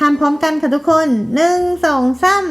ทานพร้อมกันค่ะทุกคนหนึ่งสองสาม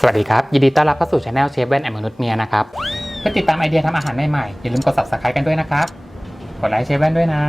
สวัสดีครับ ยินดีต้อนรับเข้าสู่ช anel เชฟแว่นแอมมนุษย์เมียนะครับเพื่อติดตามไอเดียทำอาหารใหม่ๆอย่าลืมกด subscribe กันด้วยนะครับ กดไลค์เชฟแว่นด้วยนะ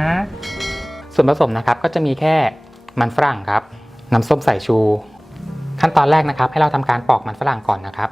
ส่วนผสมนะครับก็จะมีแค่มันฝรั่งครับ น้ำส้มสายชู ขั้นตอนแรกนะครับ ให้เราทำการปอกมันฝรั่งก่อนนะครับ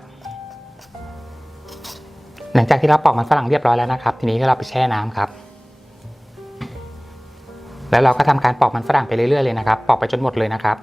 หลังจากที่เราปอกมันฝรั่งเรียบร้อยแล้วนะครับ ทีนี้เราไปแช่น้ำครับ แล้วเราก็ทำการปอกมันฝรั่งไปเรื่อยๆเลยนะครับ ปอกไปจนหมดเลยนะครับ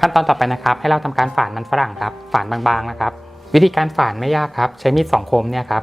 ขั้นตอนต่อไปนะครับ ให้เราทำการฝานมันฝรั่งครับ ฝานบางๆนะครับ วิธีการฝานไม่ยากครับ ใช้มีดสองคมเนี่ยครับ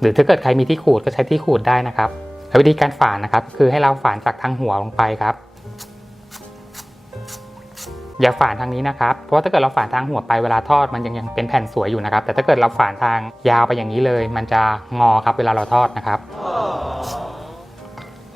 หรือถ้าเกิดใครมีที่ขูดก็ใช้ที่ขูดได้นะครับ แล้ววิธีการฝานนะครับ คือให้เราฝานจากทางหัวลงไปครับ อย่าฝานทางนี้นะครับ เพราะว่าถ้าเกิดเราฝานทางหัวไปเวลาทอดมันยังยังเป็นแผ่นสวยอยู่นะครับ แต่ถ้าเกิดเราฝานทางยาวไปอย่างนี้เลย มันจะงอครับเวลาเราทอดนะครับ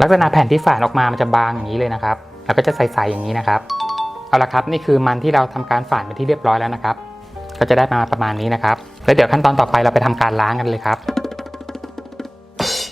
ลักษณะแผ่นที่ฝานออกมามันจะบางอย่างนี้เลยนะครับ แล้วก็จะใสๆอย่างนี้นะครับ เอาละครับนี่คือมันที่เราทำการฝานไปที่เรียบร้อยแล้วนะครับ ก็จะได้มาประมาณนี้นะครับ แล้วเดี๋ยวขั้นตอนต่อไปเราไปทำการล้างกันเลยครับ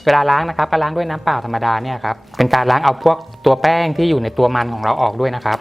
เวลาล้างนะครับก็ล้างด้วยน้ำเปล่าธรรมดาเนี่ยครับ เป็นการล้างเอาพวกตัวแป้งที่อยู่ในตัวมันของเราออกด้วยนะครับ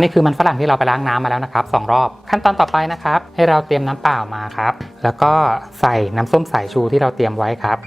นี่คือมันฝรั่งที่เราไปล้างน้ำมาแล้วนะครับสองรอบ ขั้นตอนต่อไปนะครับ ให้เราเตรียมน้ำเปล่ามาครับ แล้วก็ใส่น้ำส้มสายชูที่เราเตรียมไว้ครับ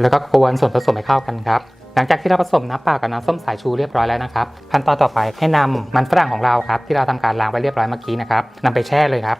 แล้วก็กวนส่วนผสมให้เข้ากันครับหลังจากที่เราผสมน้ำเปล่ากับน้ำส้มสายชูเรียบร้อยแล้วนะครับขั้นตอนต่อไปให้นำมันฝรั่งของเราครับที่เราทำการล้างไว้เรียบร้อยเมื่อกี้นะครับนำไปแช่เลยครับ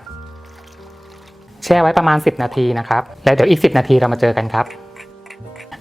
แช่ไว้ประมาณ 10 นาทีนะครับแล้วเดี๋ยวอีก 10 นาทีเรามาเจอกันครับ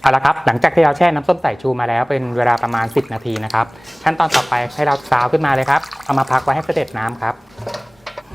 เอาละครับหลังจากที่เราแช่น้ำส้มสายชูมาแล้วเป็นเวลาประมาณ 10 นาทีนะครับขั้นตอนต่อไปให้เราซาวขึ้นมาเลยครับเอามาพักไว้ให้เสด็จน้ำครับ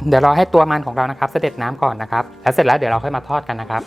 เดี๋ยวรอให้ตัวมันของเรานะครับ เสด็จน้ำก่อนนะครับ แล้วเสร็จแล้วเดี๋ยวเราค่อยมาทอดกันนะครับ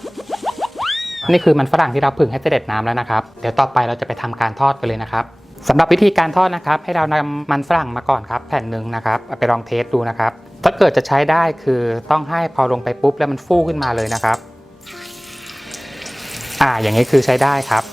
นี่คือมันฝรั่งที่เราผึ่งให้เสด็จน้ำแล้วนะครับ เดี๋ยวต่อไปเราจะไปทำการทอดกันเลยนะครับสำหรับวิธีการทอดนะครับ ให้เรานำมันฝรั่งมาก่อนครับ แผ่นหนึ่งนะครับเอาไปลองเทสดูนะครับ ถ้าเกิดจะใช้ได้คือต้องให้พอลงไปปุ๊บแล้วมันฟูขึ้นมาเลยนะครับ อ่าอย่างนี้คือใช้ได้ครับ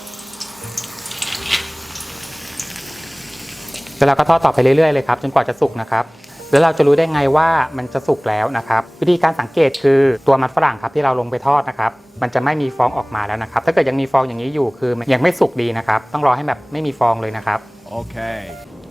แล้วเราก็ทอดต่อไปเรื่อยๆเลยครับจนกว่าจะสุกนะครับ แล้วเราจะรู้ได้ไงว่ามันจะสุกแล้วนะครับ วิธีการสังเกตคือตัวมันฝรั่งครับที่เราลงไปทอดนะครับ มันจะไม่มีฟองออกมาแล้วนะครับ ถ้าเกิดยังมีฟองอย่างนี้อยู่คือมันยังไม่สุกดีนะครับ ต้องรอให้แบบไม่มีฟองเลยนะครับ Okay.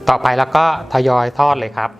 ต่อไปแล้วก็ทยอยทอดเลยครับ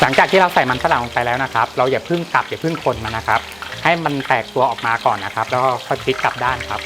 หลังจากที่เราใส่มันฝรั่งลงไปแล้วนะครับ เราอย่าเพึ่งกลับอย่าเพึ่งคนมันนะครับ ให้มันแตกตัวออกมาก่อนนะครับ แล้วก็ค่อยพลิกกลับด้านครับ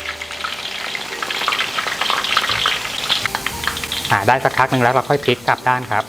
อ่าได้สักพักหนึ่งแล้วเราค่อยพลิกกลับด้านครับ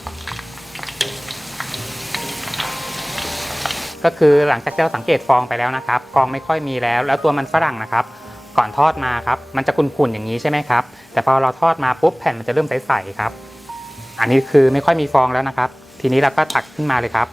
ก็คือหลังจากที่เราสังเกตฟองไปแล้วนะครับฟองไม่ค่อยมีแล้ว แล้วตัวมันฝรั่งนะครับ ก่อนทอดมาครับ มันจะขุ่นๆอย่างนี้ใช่ไหมครับ แต่พอเราทอดมาปุ๊บแผ่นมันจะเริ่มใสๆครับ อันนี้คือไม่ค่อยมีฟองแล้วนะครับ ทีนี้เราก็ตักขึ้นมาเลยครับ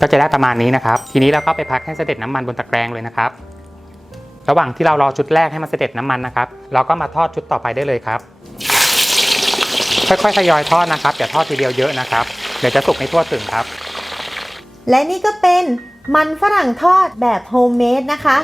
ก็จะได้ประมาณนี้นะครับ ทีนี้เราก็ไปพักให้เสด็จน้ำมันบนตะแกรงเลยนะครับ ระหว่างที่เรารอชุดแรกให้มันเสด็จน้ำมันนะครับ เราก็มาทอดชุดต่อไปได้เลยครับ ค่อยๆทยอยทอดนะครับอย่าทอดทีเดียวเยอะนะครับ เดี๋ยวจะสุกไม่ทั่วถึงครับ และนี่ก็เป็นมันฝรั่งทอดแบบโฮมเมดนะคะ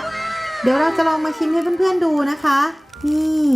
เดี๋ยวเราจะลองมาชิมให้เพื่อนๆดูนะคะ นี่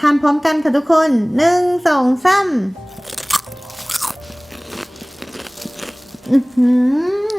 ทานพร้อมกันค่ะทุกคนหนึ่งสองสามอือหื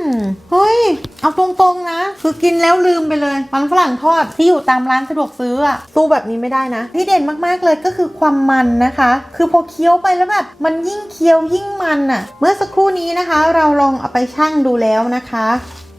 อเฮ้ย เอาตรงๆนะ คือกินแล้วลืมไปเลย มันฝรั่งทอดที่อยู่ตามร้านสะดวกซื้ออะสู้แบบนี้ไม่ได้นะ ที่เด่นมากๆเลยก็คือความมันนะคะ คือพอเคี้ยวไปแล้วแบบมันยิ่งเคี้ยวยิ่งมันอะเมื่อสักครู่นี้นะคะ เราลองเอาไปชั่งดูแล้วนะคะ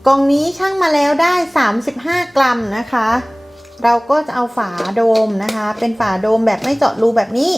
กล่องนี้ชั่งมาแล้วได้ 35 กรัมนะคะ เราก็จะเอาฝาโดมนะคะ เป็นฝาโดมแบบไม่เจาะรูแบบนี้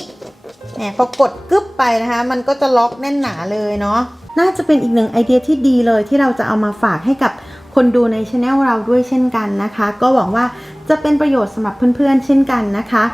แหมพอกดกึบไปนะคะ มันก็จะล็อกแน่นหนาเลยเนาะน่าจะเป็นอีกหนึ่งไอเดียที่ดีเลยที่เราจะเอามาฝากให้กับ คนดูในช anel เราด้วยเช่นกันนะคะ ก็หวังว่าจะเป็นประโยชน์สำหรับเพื่อนๆ เช่นกันนะคะ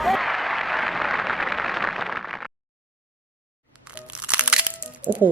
โอ้โห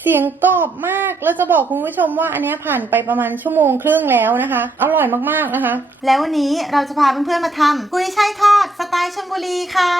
เสียงกรอบมาก แล้วจะบอกคุณผู้ชมว่าอันเนี้ยผ่านไปประมาณชั่วโมงครึ่งแล้วนะคะ อร่อยมากๆนะคะ แล้ววันนี้เราจะพาเพื่อนๆมาทำกุยช่ายทอดสไตล์ชลบุรีค่ะ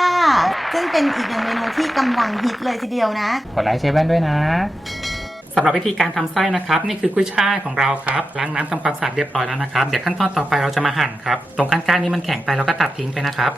ซึ่งเป็นอีกหนึ่งเมนูที่กำลังฮิตเลยทีเดียวนะกดไลค์เชฟแว่นด้วยนะ สำหรับวิธีการทำไส้นะครับนี่คือกุ้ยช่ายของเราครับล้างน้ำทำความสะอาดเรียบร้อยแล้วนะครับเดี๋ยวขั้นตอนต่อไปเราจะมาหั่นครับตรงก้านๆนี้มันแข็งไปเราก็ตัดทิ้งไปนะครับ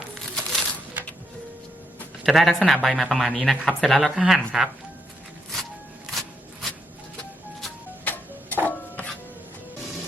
จะได้ลักษณะใบมาประมาณนี้นะครับ เสร็จแล้วเราก็หั่นครับ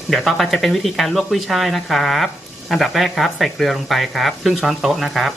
เดี๋ยวต่อไปจะเป็นวิธีการลวกกุ้ยช่ายนะครับ อันดับแรกครับ ใส่เกลือลงไปครับครึ่งช้อนโต๊ะนะครับ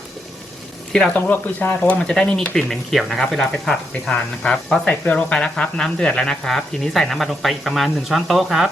ที่เราต้องลวกกุ้ยช่ายเพราะว่ามันจะได้ไม่มีกลิ่นเหม็นเขียวนะครับเวลาไปผัดไปทานนะครับพอใส่เกลือลงไปแล้วครับ น้ำเดือดแล้วนะครับ ทีนี้ใส่น้ำมันลงไปอีกประมาณ 1 ช้อนโต๊ะครับ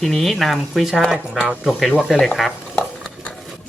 ทีนี้นำกุ้ยช่ายของเราลงไปลวกได้เลยครับ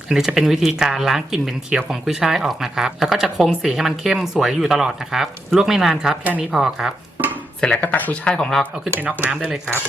อันนี้จะเป็นวิธีการล้างกลิ่นเหม็นเขียวของกุ้ยช่ายออกนะครับ แล้วก็จะคงสีให้มันเข้มสวยอยู่ตลอดนะครับ ลวกไม่นานครับ แค่นี้พอครับ เสร็จแล้วก็ตักกุ้ยช่ายของเราเอาขึ้นไปนอกน้ำได้เลยครับ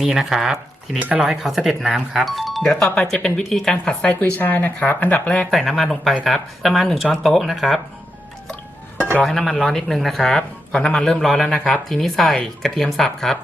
นี่นะครับ ทีนี้ก็รอให้เขาเสด็จน้ำครับ เดี๋ยวต่อไปจะเป็นวิธีการผัดไส้กุ้ยช่ายนะครับ อันดับแรกใส่น้ำมันลงไปครับ ประมาณ 1 ช้อนโต๊ะนะครับ รอให้น้ำมันร้อนนิดนึงนะครับ พอน้ำมันเริ่มร้อนแล้วนะครับ ทีนี้ใส่กระเทียมสับครับ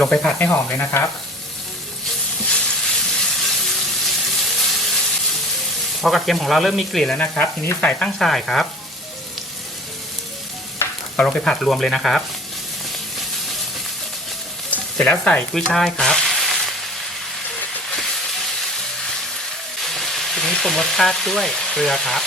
ลงไปผัดให้หอมเลยนะครับ พอกระเทียมของเราเริ่มมีกลิ่นแล้วนะครับ ทีนี้ใส่ตั้งฉ่ายครับเอาลงไปผัดรวมเลยนะครับ ร็จแล้วใส่กุ้ยช่ายครับทีนี้ปรุงรสชาติด้วยเกลือครับ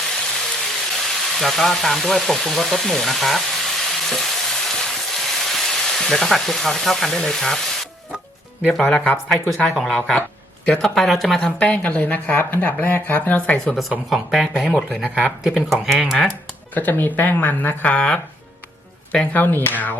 แล้วก็ตามด้วยผงปรุงรสรสหมูนะครับ แล้วก็ผัดคลุกเคล้าให้เข้ากันได้เลยครับ เรียบร้อยแล้วครับไส้กุ้ยช่ายของเราครับ เดี๋ยวต่อไปเราจะมาทำแป้งกันเลยนะครับ อันดับแรกครับให้เราใส่ส่วนผสมของแป้งไปให้หมดเลยนะครับ ที่เป็นของแห้งนะ ก็จะมีแป้งมันนะครับ แป้งข้าวเหนียว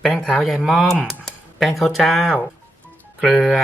แป้งเท้ายายม่อม ป้งข้าวเจ้า เกลือ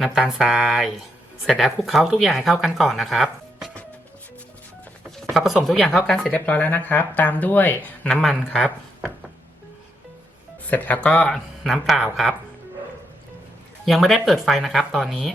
น้ำตาลทราย เสร็จแล้วคลุกเคล้าทุกอย่างให้เข้ากันก่อนนะครับพอผสมทุกอย่างเข้ากันเสร็จเรียบร้อยแล้วนะครับ ตามด้วยน้ำมันครับ เสร็จแล้วก็น้ำเปล่าครับ ยังไม่ได้เปิดไฟนะครับตอนนี้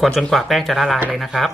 คนจนกว่าแป้งจะละลายเลยนะครับ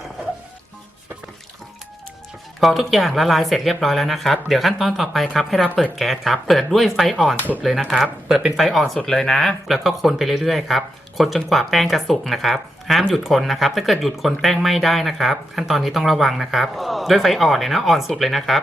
พอทุกอย่างละลายเสร็จเรียบร้อยแล้วนะครับ เดี๋ยวขั้นตอนต่อไปครับให้เราเปิดแก๊สครับ เปิดด้วยไฟอ่อนสุดเลยนะครับ เปิดเป็นไฟอ่อนสุดเลยนะ แล้วก็คนไปเรื่อยๆครับ คนจนกว่าแป้งจะสุกนะครับ ห้ามหยุดคนนะครับ ถ้าเกิดหยุดคนแป้งไม้ได้นะครับ ขั้นตอนนี้ต้องระวังนะครับ ด้วยไฟอ่อนเลยนะ อ่อนสุดเลยนะครับ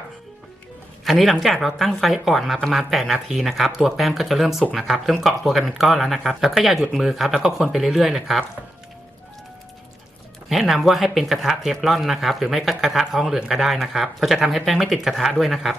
อันนี้หลังจากเราตั้งไฟอ่อนมาประมาณ 8 นาทีนะครับ ตัวแป้งก็จะเริ่มสุกนะครับ เริ่มเกาะตัวกันเป็นก้อนแล้วนะครับ แล้วก็อย่าหยุดมือครับ แล้วก็คนไปเรื่อยๆเลยครับ แนะนำว่าให้เป็นกระทะเทฟลอนนะครับ หรือไม่ก็กระทะทองเหลืองก็ได้นะครับเพราะจะทำให้แป้งไม่ติดกระทะด้วยนะครับ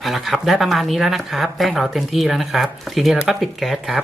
เอาละครับ ได้ประมาณนี้แล้วนะครับ แป้งเราเต็มที่แล้วนะครับ ทีนี้เราก็ปิดแก๊สครับ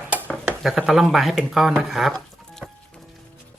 แล้วก็ตะล่อมบาให้เป็นก้อนนะครับ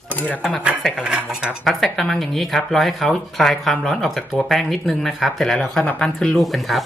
ทีนี้เราก็มาพักใส่กระมังแล้วครับ พักใส่กระมังอย่างนี้ครับรอให้เขาคลายความร้อนออกจากตัวแป้งนิดนึงนะครับเสร็จแล้วเราค่อยมาปั้นขึ้นรูปกันครับ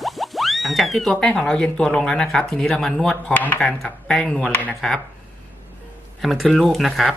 หลังจากที่ตัวแป้งของเราเย็นตัวลงแล้วนะครับ ทีนี้เรามานวดพร้อมกันกับแป้งนวลเลยนะครับ ให้มันขึ้นรูปนะครับ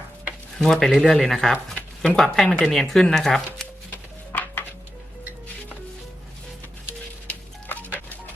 นวดไปเรื่อยๆเลยนะครับจนกว่าแป้งมันจะเนียนขึ้นนะครับ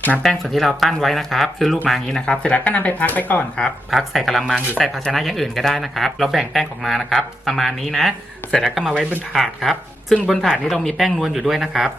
นำแป้งส่วนที่เราปั้นไว้นะครับคือลูกมาอย่างนี้นะครับ เสร็จแล้วก็นำไปพักไว้ก่อนครับพักใส่กระมังหรือใส่ภาชนะอย่างอื่นก็ได้นะครับ เราแบ่งแป้งออกมานะครับ ประมาณนี้นะ เสร็จแล้วก็มาไว้บนถาดครับ ซึ่งบนถาดนี้เรามีแป้งนวลอยู่ด้วยนะครับ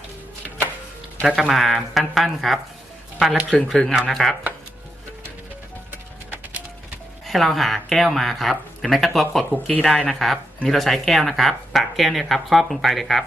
แล้วก็มาปั้นๆครับ ปั้นและคลึงๆเอานะครับ ให้เราหาแก้วมาครับหรือไม่ก็ตัวกดคุกกี้ได้นะครับ อันนี้เราใช้แก้วนะครับปากแก้วเนี่ยครับครอบลงไปเลยครับ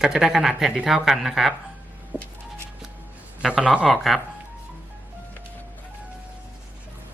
ก็จะได้ขนาดแผ่นที่เท่ากันนะครับ แล้วก็ล้อออกครับ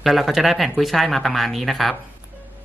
แล้วเราก็จะได้แผ่นกุ้ยช่ายมาประมาณนี้นะครับ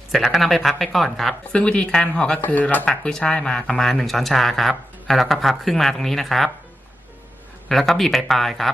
เสร็จแล้วก็นำไปพักไปก่อนครับ ซึ่งวิธีการห่อก็คือเราตักกุ้ยช่ายมาประมาณ 1 ช้อนชาครับแล้วเราก็พับครึ่งมาตรงนี้นะครับ แล้วก็บีบปลายๆครับ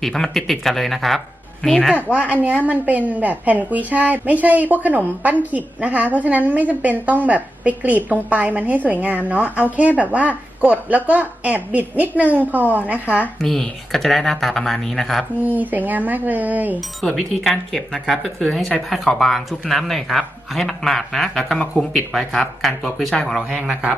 บีบให้มันติดๆกันเลยนะครับ เนื่นี่องนะจากว่าอันเนี้ยมันเป็นแบบแผ่นกุยช่ายไม่ใช่พวกขนมปั้นขิบนะคะ เพราะฉะนั้นไม่จำเป็นต้องแบบไปกรีบตรงปลายมันให้สวยงามเนาะเอาแค่แบบว่ากดแล้วก็แอบบิดนิดนึงพอนะคะ นี่ก็จะได้หน้าตาประมาณนี้นะครับนี่สวยงามมากเลย ส่วนวิธีการเก็บนะครับ ก็คือให้ใช้ผ้าขาวบางชุบน้ำหน่อยครับเอาให้หมาดๆนะ แล้วก็มาคลุมปิดไว้ครับ การตัวกุ้ยช่ายของเราแห้งนะครับ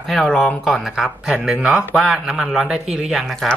ให้เราลองก่อนนะครับ แผ่นหนึ่งเนาะว่าน้ำมันร้อนได้ที่หรือยังนะครับ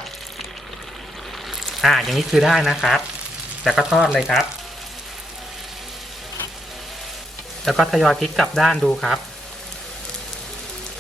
อ่าอย่างนี้คือได้นะครับ แล้วก็ทอดเลยครับ แล้วก็ทยอยพลิกกลับด้านดูครับ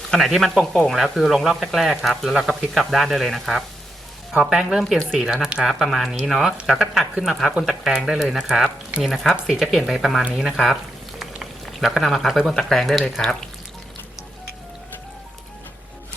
อันไหนที่มันโป่งๆแล้วคือลงรอบแรกๆครับ แล้วเราก็พลิกกลับด้านได้เลยนะครับ พอแป้งเริ่มเปลี่ยนสีแล้วนะครับ ประมาณนี้เนาะเราก็ตักขึ้นมาพักบนตะแกรงได้เลยนะครับ นี่นะครับ สีจะเปลี่ยนไปประมาณนี้นะครับเราก็นำมาพักไว้บนตะแกรงได้เลยครับ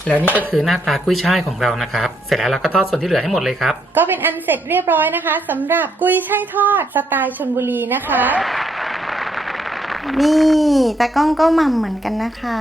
แล้วนี่ก็คือหน้าตากุ้ยช่ายของเรานะครับ เสร็จแล้วเราก็ทอดส่วนที่เหลือให้หมดเลยครับ ก็เป็นอันเสร็จเรียบร้อยนะคะสำหรับกุยช่ายทอดสไตล์ชนบุรีนะคะ นี่ตากล้องก็หม่ำเหมือนกันนะคะ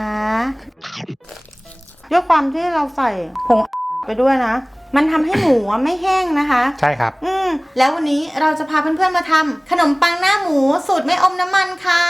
ด้วยความที่เราใส่ผงไปด้วยนะ มันทำให้หมูอะไม่แห้งนะคะ ใช่ครับ อืมแล้ววันนี้เราจะพาเพื่อนๆมาทำขนมปังหน้าหมูสูตรไม่อมน้ำมันค่ะ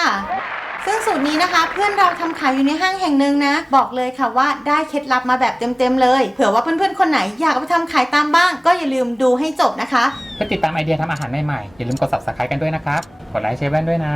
ซึ่งสูตรนี้นะคะ เพื่อนเราทำขายอยู่ในห้างแห่งหนึ่งนะ บอกเลยค่ะว่าได้เคล็ดลับมาแบบเต็มๆเลย เผื่อว่าเพื่อนๆคนไหนอยากเอาไปทำขายตามบ้าง ก็อย่าลืมดูให้จบนะคะเพื่อติดตามไอเดียทำอาหารใหม่ๆอย่าลืมกด subscribe กันด้วยนะครับกดไลค์เชฟแว่นด้วยนะ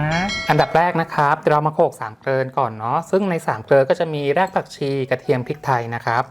อันดับแรกนะครับเรามาโขลกสามเกลือก่อนเนาะซึ่งในสามเกลือก็จะมีรากผักชีกระเทียมพริกไทยนะครับ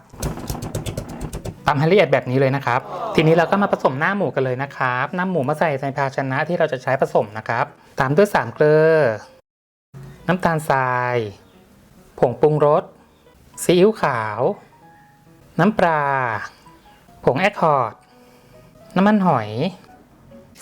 ตำให้ละเอียดแบบนี้เลยนะครับ ทีนี้เราก็มาผสมหน้าหมูกันเลยนะครับนำหมูมาใส่ในภาชนะที่เราจะใช้ผสมนะครับ ตามด้วยสามเกลือ น้ำตาลทราย ผงปรุงรส ซีอิ๊วขาว น้ำปลา ผงแอคคอร์ด น้ำมันหอย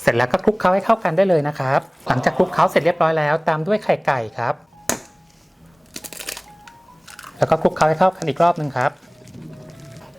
เสร็จแล้วก็คลุกเคล้าให้เข้ากันได้เลยนะครับ หลังจากคลุกเคล้าเสร็จเรียบร้อยแล้ว ตามด้วยไข่ไก่ครับ แล้วก็คลุกเคล้าให้เข้ากันอีกรอบหนึ่งครับ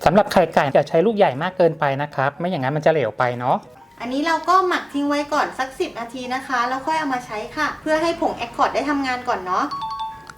สำหรับไข่ไก่อย่าใช้ลูกใหญ่มากเกินไปนะครับ ไม่อย่างนั้นมันจะเหลวไปเนาะ อันนี้เราก็หมักทิ้งไว้ก่อนสัก 10 นาทีนะคะ แล้วค่อยเอามาใช้ค่ะ เพื่อให้ผงแอคคอร์ดได้ทำงานก่อนเนาะ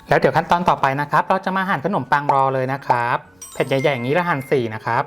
แล้วเดี๋ยวขั้นตอนต่อไปนะครับ เราจะมาหั่นขนมปังรอเลยนะครับแผ่นใหญ่ๆอย่างนี้แล้วหั่นสี่นะครับ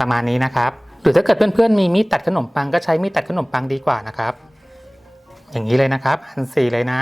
ประมาณนี้นะครับ หรือถ้าเกิดเพื่อนๆมีมีดตัดขนมปังก็ใช้มีดตัดขนมปังดีกว่านะครับ อย่างนี้เลยนะครับ หั่นสี่เลยนะ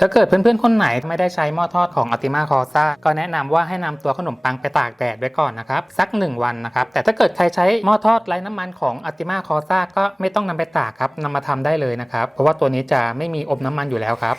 ถ้าเกิดเพื่อนๆ คนไหนไม่ได้ใช้หม้อทอดของอัติมาคอซ่าก็แนะนำว่าให้นำตัวขนมปังไปตากแดดไว้ก่อนนะครับ สัก 1 วันนะครับ แต่ถ้าเกิดใครใช้หม้อทอดไร้น้ำมันของอัติมาคอซ่าก็ไม่ต้องนำไปตากครับนำมาทำได้เลยนะครับ เพราะว่าตัวนี้จะไม่มีอมน้ำมันอยู่แล้วครับ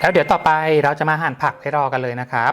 แล้วเดี๋ยวต่อไปเราจะมาหั่นผักให้รอกันเลยนะครับ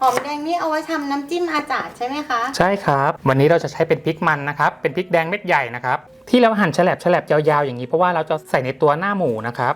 หอมแดงนี่เอาไว้ทำน้ำจิ้มอาจารย์ใช่ไหมคะ ใช่ครับ วันนี้เราจะใช้เป็นพริกมันนะครับ เป็นพริกแดงเม็ดใหญ่นะครับ ที่เราหั่นแฉลบแฉลบยาวๆอย่างนี้เพราะว่าเราจะใส่ในตัวหน้าหมูนะครับ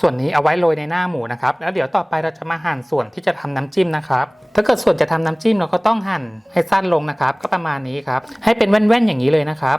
ส่วนนี้เอาไว้โรยในหน้าหมูนะครับ แล้วเดี๋ยวต่อไปเราจะมาหั่นส่วนที่จะทำน้ำจิ้มนะครับ ถ้าเกิดส่วนจะทำน้ำจิ้มเราก็ต้องหั่นให้สั้นลงนะครับ ก็ประมาณนี้ครับ ให้เป็นแว่นๆอย่างนี้เลยนะครับ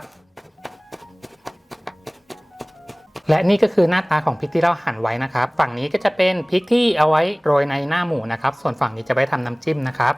และนี่ก็คือหน้าตาของพริกที่เราหั่นไว้นะครับ ฝั่งนี้ก็จะเป็นพริกที่เอาไว้โรยในหน้าหมูนะครับ ส่วนฝั่งนี้จะไว้ทำน้ำจิ้มนะครับ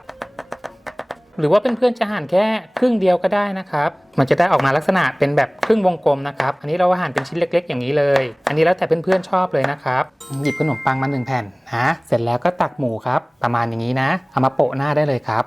หรือว่าเพื่อนๆจะหั่นแค่ครึ่งเดียวก็ได้นะครับ มันจะได้ออกมาลักษณะเป็นแบบครึ่งวงกลมนะครับ อันนี้เราหั่นเป็นชิ้นเล็ก ๆ อย่างนี้เลย อันนี้แล้วแต่เพื่อนๆชอบเลยนะครับ หยิบขนมปังมาหนึ่งแผ่นนะ เสร็จแล้วก็ตักหมูครับ ประมาณอย่างนี้นะ เอามาโปะหน้าได้เลยครับ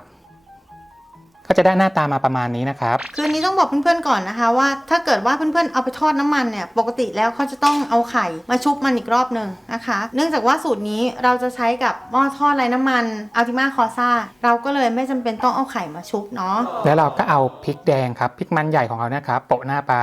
ก็จะได้หน้าตามาประมาณนี้นะครับ คืออันนี้ต้องบอกเพื่อนๆก่อนนะคะว่าถ้าเกิดว่าเพื่อนๆเอาไปทอดน้ำมันเนี่ยปกติแล้วเขาจะต้องเอาไข่มาชุบมันอีกรอบหนึ่งนะคะ เนื่องจากว่าสูตรนี้เราจะใช้กับหม้อทอดไร้น้ำมันอัลติมาคอซ่าเราก็เลยไม่จำเป็นต้องเอาไข่มาชุบเนาะแล้วเราก็เอาพริกแดงครับพริกมันใหญ่ของเราเนี่ยครับโปะหน้าไป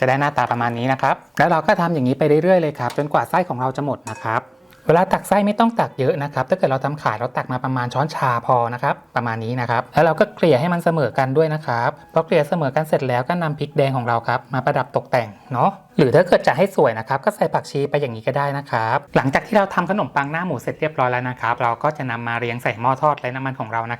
จะได้หน้าตาประมาณนี้นะครับแล้วเราก็ทำอย่างนี้ไปเรื่อยๆเลยครับจนกว่าไส้ของเราจะหมดนะครับ เวลาตักไส้ไม่ต้องตักเยอะนะครับ ถ้าเกิดเราทำขายเราตักมาประมาณช้อนชาพอนะครับ ประมาณนี้นะครับ แล้วเราก็เกลี่ยให้มันเสมอกันด้วยนะครับพอเกลี่ยเสมอกันเสร็จแล้วก็นำพริกแดงของเราครับมาประดับตกแต่งเนาะหรือถ้าเกิดจะให้สวยนะครับ ก็ใส่ผักชีไปอย่างนี้ก็ได้นะครับ หลังจากที่เราทำขนมปังหน้าหมูเสร็จเรียบร้อยแล้วนะครับ เราก็จะนำมาเรียงใส่หม้อทอดไร้น้ำมันของเรานะ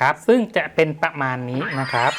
ครับ ซึ่งจะเป็นประมาณนี้นะครับ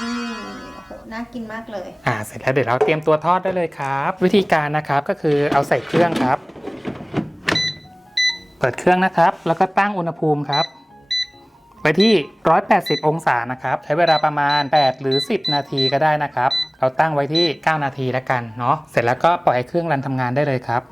อืมโอ้โหน่ากินมากเลย อ่า เสร็จแล้วเดี๋ยวเราเตรียมตัวทอดได้เลยครับ วิธีการนะครับก็คือเอาใส่เครื่องครับเปิดเครื่องนะครับ แล้วก็ตั้งอุณหภูมิครับ ไปที่ 180 องศานะครับ ใช้เวลาประมาณ 8 หรือ 10 นาทีก็ได้นะครับ เราตั้งไว้ที่ 9 นาทีแล้วกันเนาะ เสร็จแล้วก็ปล่อยให้เครื่องรันทำงานได้เลยครับ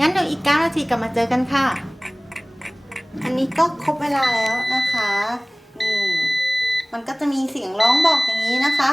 งั้นเดี๋ยวอีก 9 นาทีกลับมาเจอกันค่ะ อันนี้ก็ครบเวลาแล้วนะคะนี่มันก็จะมีเสียงร้องบอกอย่างนี้นะคะ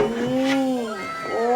นี่โอ้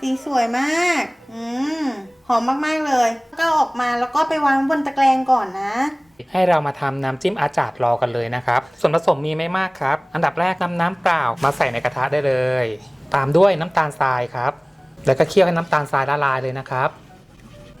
สีสวยมาก อืม อมมากๆเลย ก็ออกมาแล้วก็ไปวางบนตะแกรงก่อนนะให้เรามาทำน้ำจิ้มอาจาดรอกันเลยนะครับ ส่วนผสมมีไม่มากครับ อันดับแรกนำน้ำเปล่ามาใส่ในกระทะได้เลย ตามด้วยน้ำตาลทรายครับ แล้วก็เคี่ยวให้น้ำตาลทรายละลายเลยนะครับ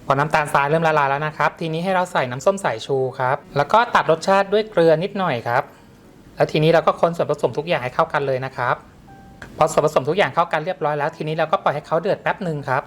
พอน้ำตาลทรายเริ่มละลายแล้วนะครับ ทีนี้ให้เราใส่น้ำส้มสายชูครับ แล้วก็ตัดรสชาติด้วยเกลือนิดหน่อยครับ แล้วทีนี้เราก็คนส่วนผสมทุกอย่างให้เข้ากันเลยนะครับ พอส่วนผสมทุกอย่างเข้ากันเรียบร้อยแล้ว ทีนี้เราก็ปล่อยให้เขาเดือดแป๊บหนึ่งครับ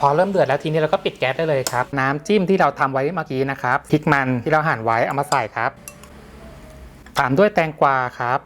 พอเริ่มเดือดแล้วทีนี้เราก็ปิดแก๊สได้เลยครับ น้ำจิ้มที่เราทำไว้เมื่อกี้นะครับพริกมันที่เราหั่นไว้เอามาใส่ครับ ตามด้วยแตงกวาครับ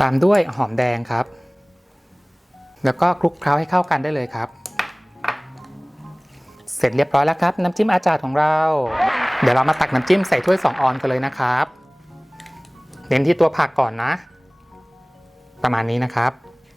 ตามด้วยหอมแดงครับ แล้วก็คลุกเคล้าให้เข้ากันได้เลยครับ เสร็จเรียบร้อยแล้วครับ น้ำจิ้มอาจารย์ของเรา เดี๋ยวเรามาตักน้ำจิ้มใส่ถ้วย 2 ออนกันเลยนะครับเน้นที่ตัวผักก่อนนะ ประมาณนี้นะครับ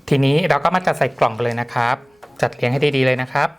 ทีนี้เราก็มาจัดใส่กล่องกันเลยนะครับ จัดเรียงให้ดีๆเลยนะครับ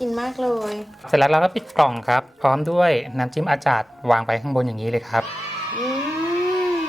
กินมากเลย เสร็จแล้วเราก็ปิดกล่องครับ พร้อมด้วยน้ำจิ้มอาจารย์วางไปข้างบนอย่างนี้เลยครับ อืม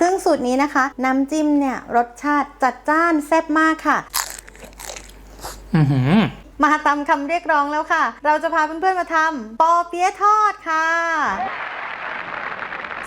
ซึ่งสูตรนี้นะคะ น้ำจิ้มเนี่ยรสชาติจัดจ้านแซ่บมากค่ะ อือหือ มาตามคำเรียกร้องแล้วค่ะ เราจะพาเพื่อนๆมาทำปอเปี๊ยะทอดค่ะ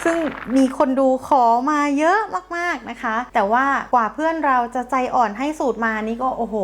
ซึ่งมีคนดูขอมาเยอะมากๆนะคะ แต่ว่ากว่าเพื่อนเราจะใจอ่อนให้สูตรมานี่ก็โอ้โห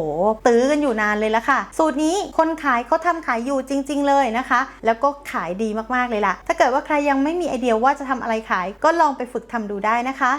ตื้อกันอยู่นานเลยละค่ะ สูตรนี้คนขายเขาทำขายอยู่จริง ๆ เลยนะคะ แล้วก็ขายดีมากๆเลยล่ะ ถ้าเกิดว่าใครยังไม่มีไอเดียว่าจะทำอะไรขาย ก็ลองไปฝึกทำดูได้นะคะ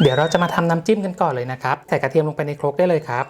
เดี๋ยวเราจะมาทำน้ำจิ้มกันก่อนเลยนะครับ ใส่กระเทียมลงไปในครกได้เลยครับ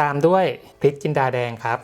ตามด้วยพริกจินดาแดงครับ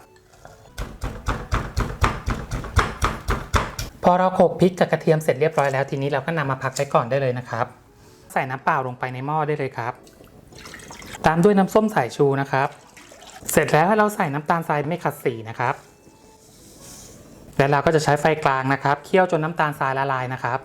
อเราโขลกพริกกับกระเทียมเสร็จเรียบร้อยแล้วทีนี้เราก็นำมาพักไว้ก่อนได้เลยนะครับ ใส่น้ำเปล่าลงไปในหม้อได้เลยครับ ตามด้วยน้ำส้มสายชูนะครับ เสร็จแล้วเราใส่น้ำตาลทรายไม่ขัดสีนะครับ แล้วเราก็จะใช้ไฟกลางนะครับเคี่ยวจนน้ำตาลทรายละลายนะครับ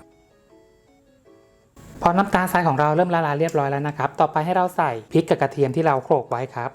พอน้ำตาลทรายของเราเริ่มละลายเรียบร้อยแล้วนะครับ ต่อไปให้เราใส่พริกกับกระเทียมที่เราโขลกไว้ครับ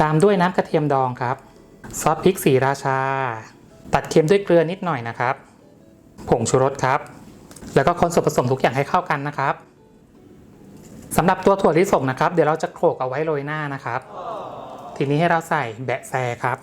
ตามด้วยน้ำกระเทียมดองครับ ซอสพริกสีราชา ตัดเค็มด้วยเกลือนิดหน่อยนะครับ ผงชูรสครับ แล้วก็คนส่วนผสมทุกอย่างให้เข้ากันนะครับสำหรับตัวถั่วลิสงนะครับ เดี๋ยวเราจะโขลกเอาไว้โรยหน้านะครับ ทีนี้ให้เราใส่แบะแซครับ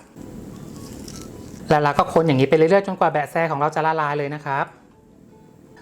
แล้วเราก็คนอย่างนี้ไปเรื่อยๆจนกว่าแบะแซของเราจะละลายเลยนะครับ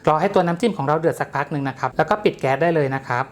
รอให้ตัวน้ำจิ้มของเราเดือดสักพักหนึ่งนะครับ แล้วก็ปิดแก๊สได้เลยนะครับ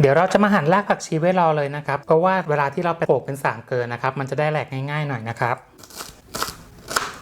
เดี๋ยวเราจะมาหั่นรากผักชีไว้รอเลยนะครับ เพราะว่าเวลาที่เราไปโขลกเป็นสามเกลือนะครับ มันจะได้แหลกง่ายๆหน่อยนะครับ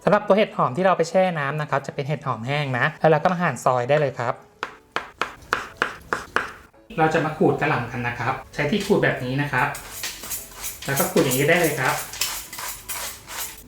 สำหรับตัวเห็ดหอมที่เราไปแช่น้ำนะครับ จะเป็นเห็ดหอมแห้งนะ แล้วเราก็มาหั่นซอยได้เลยครับ เราจะมาขูดกระหล่ำกันนะครับ ใช้ที่ขูดแบบนี้นะครับ แล้วก็ขูดอย่างนี้ได้เลยครับ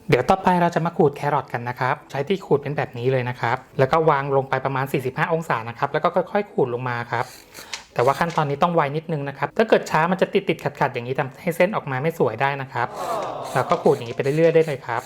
เดี๋ยวต่อไปเราจะมาขูดแครอทกันนะครับ ใช้ที่ขูดเป็นแบบนี้เลยนะครับ แล้วก็วางลงไปประมาณ 45 องศานะครับ แล้วก็ค่อยๆ ขูดลงมาครับแต่ว่าขั้นตอนนี้ต้องไวนิดนึงนะครับ ถ้าเกิดช้ามันจะติดติดขัดขัดๆอย่างนี้ทำให้เส้นออกมาไม่สวยได้นะครับ แล้วก็ขูดอย่างนี้ไปเรื่อยๆได้เลยครับ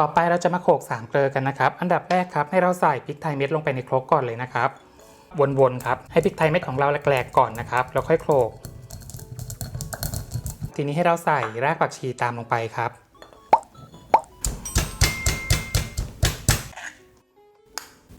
ต่อไปเราจะมาโขลกสามเกลือกันนะครับ อันดับแรกครับให้เราใส่พริกไทยเม็ดลงไปในครกก่อนเลยนะครับ วนๆครับให้พริกไทยเม็ดของเราแหลกๆก่อนนะครับแล้วค่อยโขลก ทีนี้ให้เราใส่รากผักชีตามลงไปครับ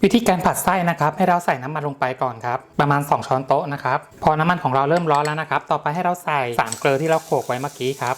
วิธีการผัดไส้นะครับ ให้เราใส่น้ำมันลงไปก่อนครับ ประมาณ 2 ช้อนโต๊ะนะครับ พอน้ำมันของเราเริ่มร้อนแล้วนะครับ ต่อไปให้เราใส่สามเกลือที่เราโขลกไว้เมื่อกี้ครับ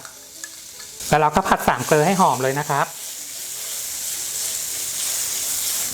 แล้วเราก็ผัดสามเกลือให้หอมเลยนะครับ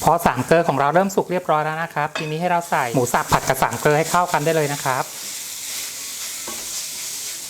พอสามเกลือของเราเริ่มสุกเรียบร้อยแล้วนะครับ ทีนี้ให้เราใส่หมูสับผัดกับสามเกลือให้เข้ากันได้เลยนะครับ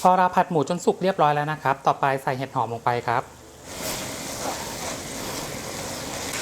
พอเราผัดหมูจนสุกเรียบร้อยแล้วนะครับ ต่อไปใส่เห็ดหอมลงไปครับ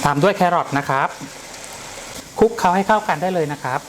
ตามด้วยแครอทนะครับ คลุกเคล้าให้เข้ากันได้เลยนะครับ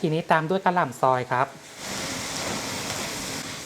ทีนี้ตามด้วยกระหล่ำซอยครับ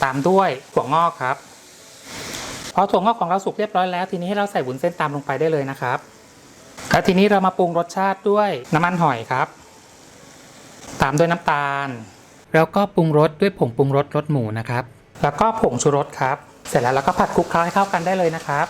ตามด้วยถั่วงอกครับพอถั่วงอกของเราสุกเรียบร้อยแล้ว ทีนี้ให้เราใส่วุ้นเส้นตามลงไปได้เลยนะครับ แล้วทีนี้เรามาปรุงรสชาติด้วยน้ำมันหอยครับ ตามด้วยน้ำตาล แล้วก็ปรุงรสด้วยผงปรุงรสรสหมูนะครับ แล้วก็ผงชูรสครับ เสร็จแล้วเราก็ผัดคลุกเคล้าให้เข้ากันได้เลยนะครับ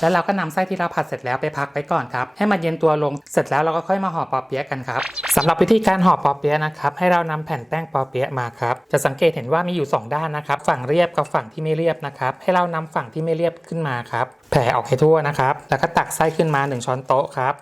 แล้วเราก็นำไส้ที่เราผัดเสร็จแล้วไปพักไว้ก่อนครับ ให้มันเย็นตัวลง เสร็จแล้วเราก็ค่อยมาห่อปอเปี๊ยะกันครับสำหรับวิธีการห่อปอเปี๊ยะนะครับ ให้เรานำแผ่นแป้งปอเปี๊ยะมาครับ จะสังเกตเห็นว่ามีอยู่ 2 ด้านนะครับ ฝั่งเรียบกับฝั่งที่ไม่เรียบนะครับ ให้เรานำฝั่งที่ไม่เรียบขึ้นมาครับ แผ่ออกให้ทั่วนะครับ แล้วก็ตักไส้ขึ้นมา 1 ช้อนโต๊ะครับ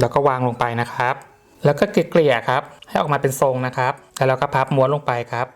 แล้วก็วางลงไปนะครับ แล้วก็เกลี่ยครับ ให้ออกมาเป็นทรงนะครับ แล้วเราก็พับม้วนลงไปครับ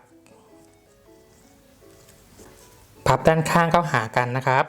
พับด้านข้างเข้าหากันนะครับ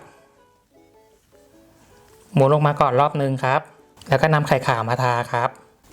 หมุนลงมาก่อนรอบนึงครับ แล้วก็นำไข่ขาวมาทาครับ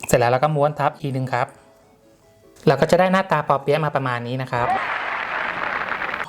เสร็จแล้วเราก็ม้วนทับอีกนึงครับ เราก็จะได้หน้าตาปอเปี๊ยะมาประมาณนี้นะครับ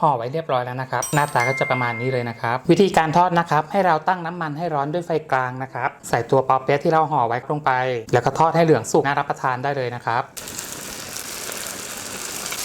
ห่อไว้เรียบร้อยแล้วนะครับ หน้าตาก็จะประมาณนี้เลยนะครับ วิธีการทอดนะครับ ให้เราตั้งน้ำมันให้ร้อนด้วยไฟกลางนะครับ ใส่ตัวปอเปี๊ยะที่เราห่อไว้ลงไป แล้วก็ทอดให้เหลืองสุกน่ารับประทานได้เลยนะครับ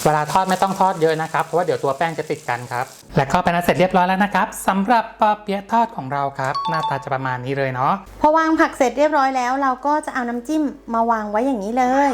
เวลาทอดไม่ต้องทอดเยอะนะครับ เพราะว่าเดี๋ยวตัวแป้งจะติดกันครับ และก็เป็นอันเสร็จเรียบร้อยแล้วนะครับสำหรับปอเปี๊ยะทอดของเราครับ หน้าตาจะประมาณนี้เลยเนาะพอวางผักเสร็จเรียบร้อยแล้ว เราก็จะเอาน้ำจิ้มมาวางไว้อย่างนี้เลย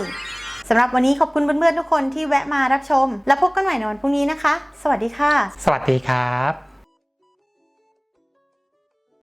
สำหรับวันนี้ขอบคุณเพื่อนๆทุกคนที่แวะมารับชม แล้วพบกันใหม่ในวันพรุ่งนี้นะคะ สวัสดีค่ะ สวัสดีครับ